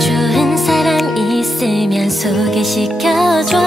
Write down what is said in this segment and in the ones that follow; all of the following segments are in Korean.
좋은 사람 있으면 소개시켜줘.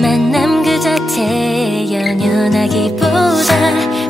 만남 그 자체에 연연하기보다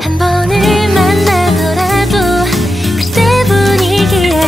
한 번을 만나더라도 그때 분위기에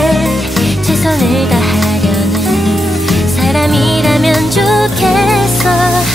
최선을 다하려는 사람이라면 좋겠어.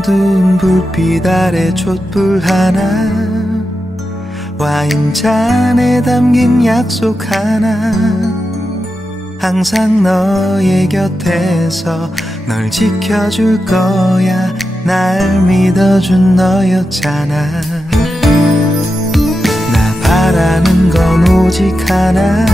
어두운 불빛 아래 촛불 하나 와인잔에 담긴 약속 하나. 항상 너의 곁에서 널 지켜줄 거야. 날 믿어준 너였잖아. 나 바라는 건 오직 하나.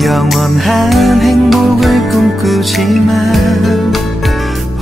영원한 행복을 꿈꾸지만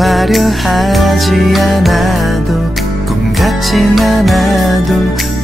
화려하지 않아도 꿈 같진 않아도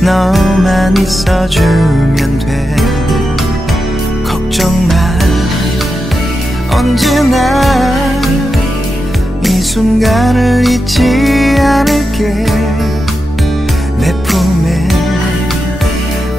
너만 있어주면 돼. 걱정 마. 언제나 이 순간을 잊지 않을게. 내 품에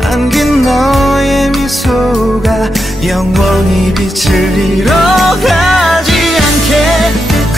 안긴 너의 미소가 영원히 빛을 잃어가지 않게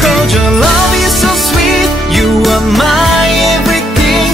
Cause your love is so sweet You are my everything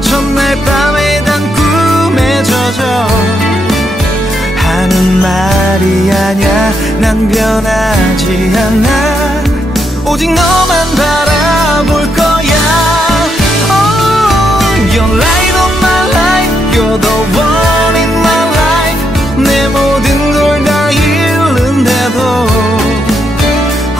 첫날 밤에 단 꿈에 젖어 하는 말이 아냐 난 변하지 않아 오직 너만 바라볼 거야 oh, You're light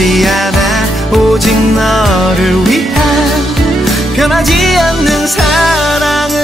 후회하지 않아. 오직 너를 위한 변하지 않는 사랑으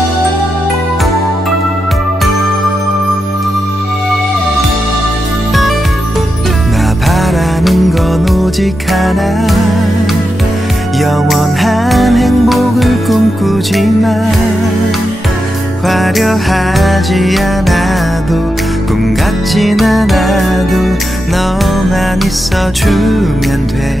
너만 있어주면 돼.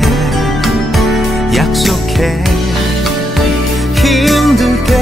약속해. 힘들게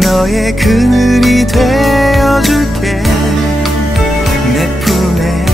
너의 그늘이 되어줄게. 내 품에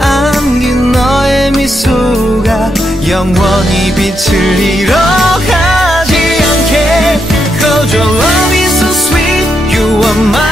안긴 너의 미소가 영원히 빛을 잃어가지 않게. Cause your love is so sweet. You are my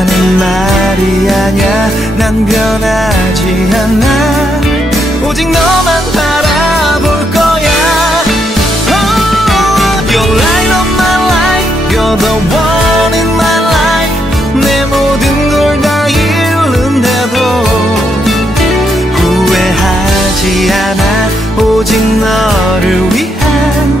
변하지 않아. 오직 너를 위한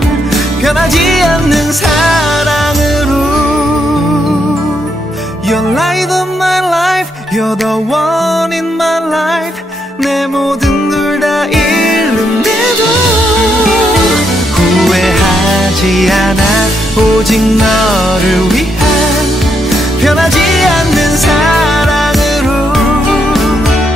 변하지 않는 사랑으로 You're light of my life You're the one in my life. 내 모든 걸 다 잃는데도 후회하지 않아. 오직 너를 위한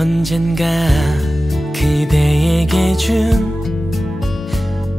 언젠가 그대에게 준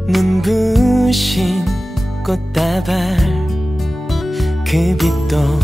눈부신 꽃다발 그 빛도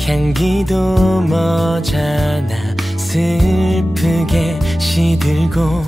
향기도 머잖아 슬프게 시들고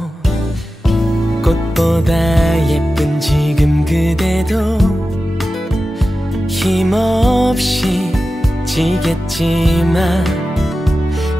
꽃보다 예쁜 지금 그대도 힘없이 지겠지만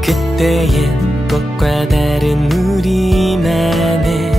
그때엔 꽃과 다른 우리만의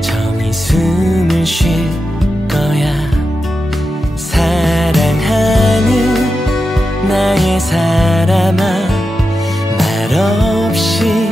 정이 숨을 쉴 거야. 사랑하는 나의 사람아 말없이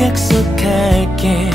약속할게.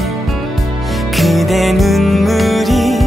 그대 눈물이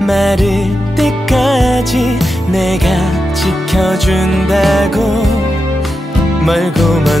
마를 때까지 내가 지켜준다고 먼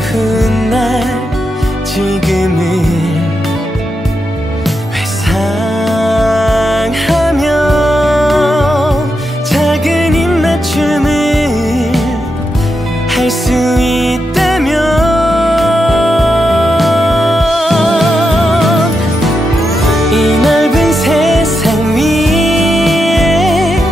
훗날 지금을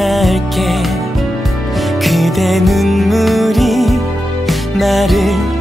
약속할게. 그대 눈물이 마를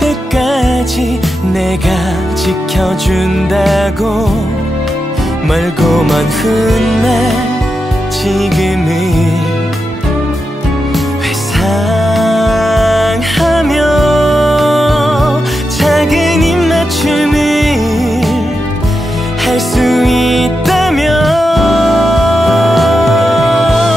때까지 내가 지켜준다고 멀고 먼 훗날 지금을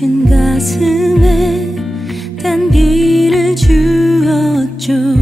갈라진 가슴에 단비를 주었죠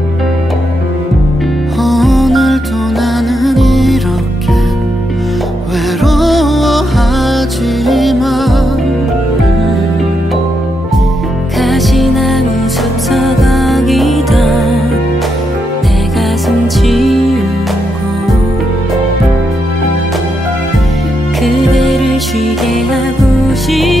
그대를 쉬게 하고 싶어